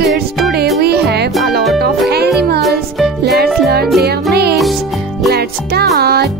kids, today we have a lot of animals. Let's learn their names. Let's start.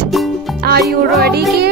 Are you ready, kids?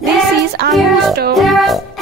This is our story.